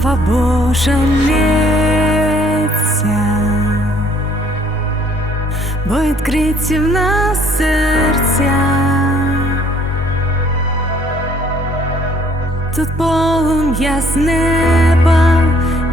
Божа лється, бо відкриті в нас серця, тут полум'я з неба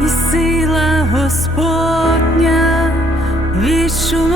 і сила Господня відчуваються.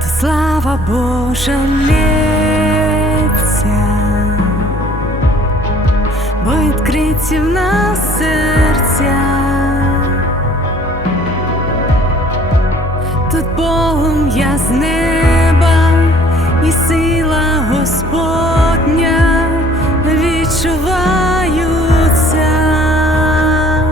Тут слава Божа лється,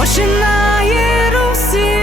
починає русі,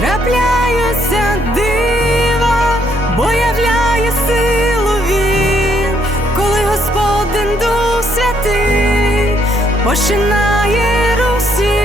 трапляються дива, бо являє силу він, коли Господин Дух Святий починає русі,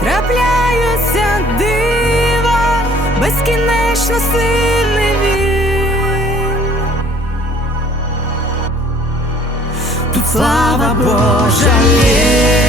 трапляються дива, безкінечно сильний він. Тут слава Божа лється,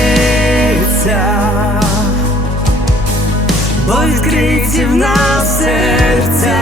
відкриті в нас серця.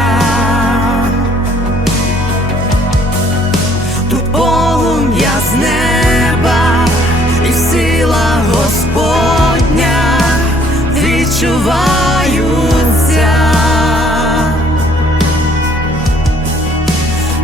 Тут полум'я з неба і сила Господня відчуваються.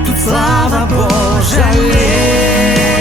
Тут слава Божа лється,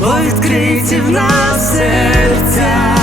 бо відкриті в нас серця.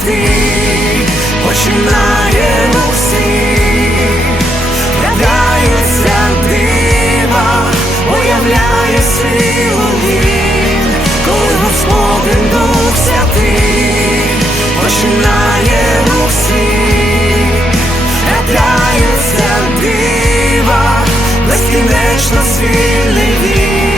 Дух Святий починає усі,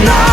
Боже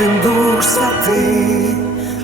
Господин Дух Святий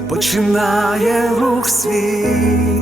починає рух свій,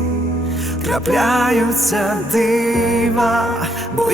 трапляються дива, бо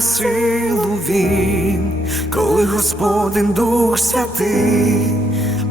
силу він, коли Господин Дух Святий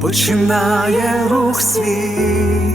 починає рух свій,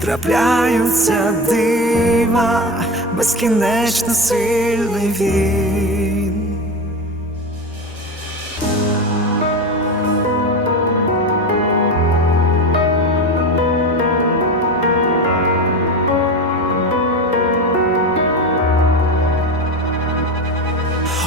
трапляються дива, безкінечно сильний він.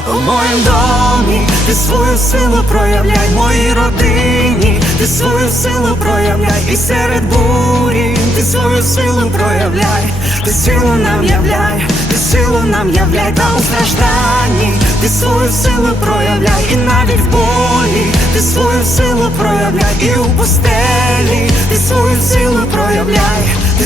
У моїм домі. Ти свою силу проявляй моїй родині, ти свою силу проявляй, і серед бурі, ти свою силу проявляй, ти силу нам являй, ти силу нам являй, та у стражданні, ти свою силу проявляй, і навіть в болі, ти свою силу проявляй, і у пустелі, ти свою силу проявляй, ти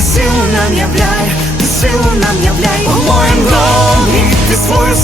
силу нам являй, ти силу нам являй, у моєму домі, ти свою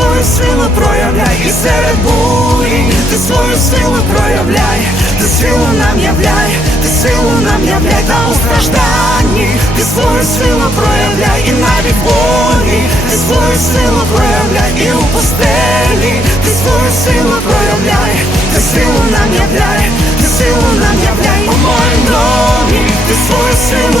свою силу проявляй, і серед бурі, ти свою силу проявляй, ти силу нам являй, ти силу нам являй, та у стражданні, ти свою силу проявляй, і навіть болі, ти свою силу проявляй, і у пустелі, ти свою силу проявляй, ти силу нам являй, ти силу нам являй, у моєму домі, ти свою силу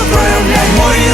проявляй, в моїй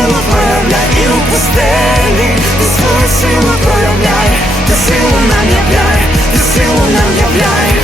силу проявляй, і у пустелі, ти свою силу проявляй, ти силу нам являй, ти силу нам являй.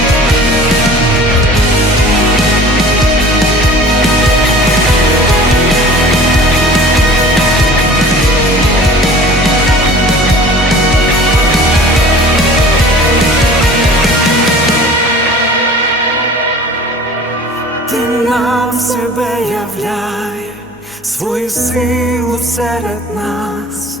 Серед нас,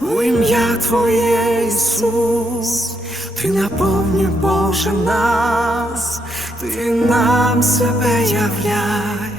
у ім'я Твоє Ісус, Ти наповнюй Боже нас, Ти нам себе являй,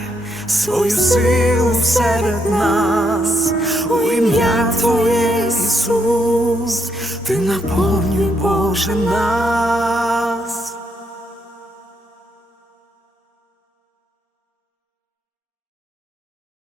свою силу серед нас, у ім'я Твоє Ісус, Ти наповнюй Боже нас.